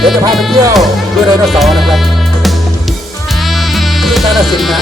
เดี๋ยวจะพาไปเที่ยวดูไดโนเสาร์นะครับที่กาฬสินธุ์นะ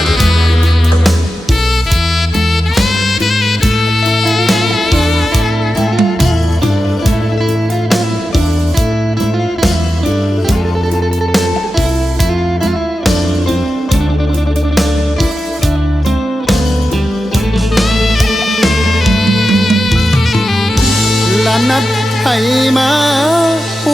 ละนัดให้มา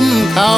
ผู้กุมเขา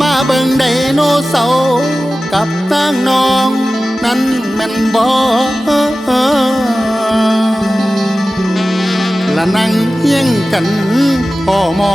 มาเบิ่งไดโนเสาร์กับนางน้อง นั้นแม่นบอละนั่งเฮียงกันพ่อมอ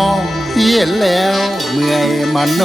เฮียนแล้วเมื่อยมันโน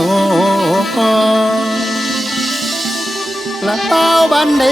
ละเต้าบันได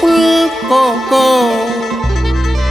ปุกโกโก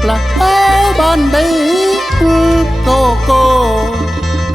ละเอ้าบ้านใดกูโกโก้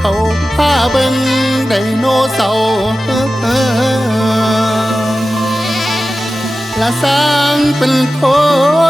เขาพาเบิ่งไดโนเสาร์ละสร้างเป็นค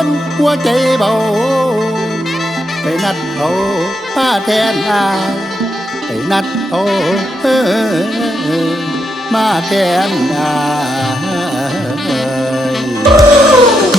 นหัวใจเบา ไปนัดเขาพาแทนอายไปนัดเขามาแทนอาย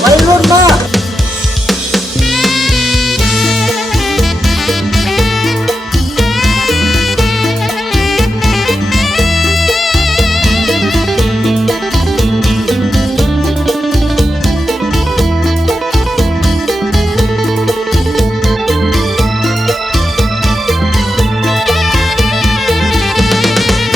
ไปรุ่น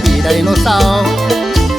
ที่ไดโนเสาร์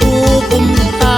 ผู้คุมข้า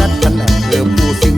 นัดกันอำเภอผู้สิง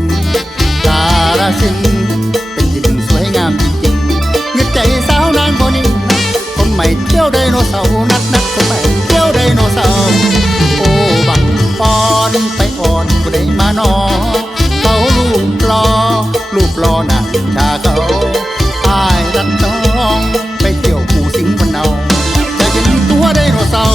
การสิน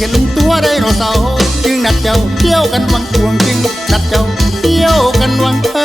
เห็นตัวไดโนเสาร์จึงนัดเจ้าเที่ยวกันวังพวงจึงนัดเจ้าเที่ยวกันวังเอ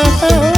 อ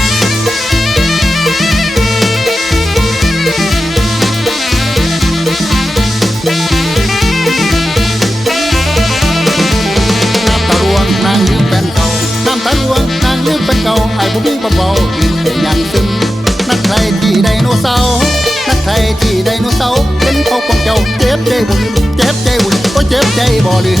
เจ็บใจบุญเจ็บใจบุญก็เจ็บใจบ่ลืม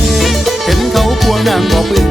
เห็นเขาควงนางบ่ปึง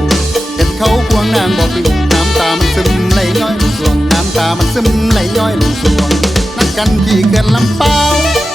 เห็นเขาควงนางบ่ปึงน้ำตามันซึมไหลย้อยลงสวงน้ำตามันซึมไหลย้อยลงสวงนัดกันที่เกินลำเปล่า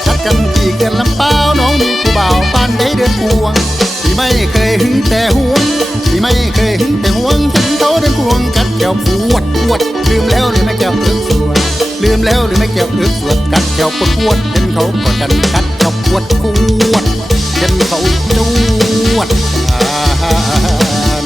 นัดกันที่เกินลำเปล่าน้องมีผู้บ่าวปานได้เดือนพวงที่ไม่เคยหึงแต่ห่วงที่ไม่เคยหึงแต่ห่วงถึงเขาเดินควงกัดแก้วปวดปวดลืมแล้วหรือไม่แก้ว แล้วหรือไม่แก้วเอื้อสวดกัดแก้วปวดปวดเห็นเขากอดกันกัดแก้วปวดปวดเห็นเขาจวดอ่าน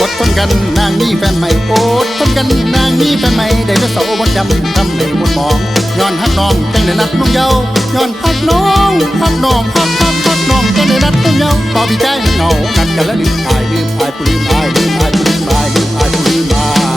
อดทนกันนางนี่แฟนใหม่อดทนกันนางนี่แฟนใหม่ได้ก็เสาบนจำทำได้หมดหมองย้อนฮักน้องจังได้นัดน้องเยาย้อนฮักน้องฮักน้องฮักฮักหัก นแล้วลืมอายลืมอายผู้ลืมอายลืมอาย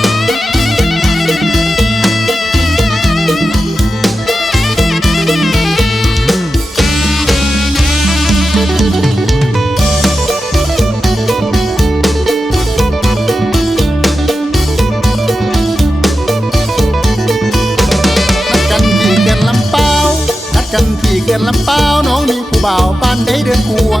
กันที่เกินลำเป้าน้องมีผู้บ่าวปานได้เดือนกวง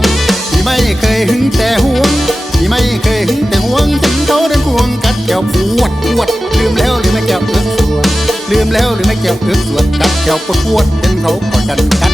ที่ไม่เคยหึงแต่ห่วงที่ไม่เคยหึงแต่ห่วงถึงเขาเดินกวงกัดแก้วปวดปวดลืมแล้วหรือไม่แก้วเอื้อกสวดลืมแล้วหรือไม่แก้วเอื้อกสวดกัดแก้วปวดปวดเห็นเขากอดกันกัด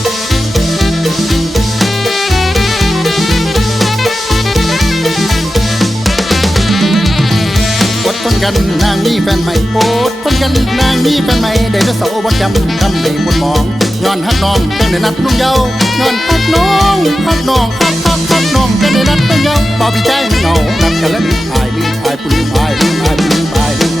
กันนางนี่แฟนใหม่โอดทนกันนางนี่แฟนใหม่ได้ก็เสาบนจำทำได้หมดหมองย้อนฮักน้องกันในนัดนุ่งเยาว์ย้อนฮักน้องฮักน้องฮักฮักฮักน้องกันในนัดนุ่งเยาว์บ่พี่ใจไม่เหงานัดกันแล้วลืมอายลืมอายผู้ลืมอายลืมอายปลืมอายลืม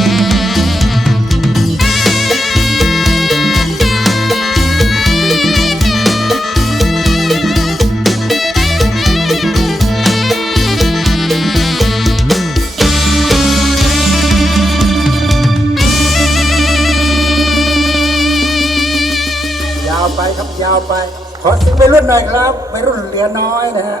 าวไปครับยาวไป ขอเสิ่งไปรุ่นหน่อยครับไปรุ่นเหลือน้อยนะฮะ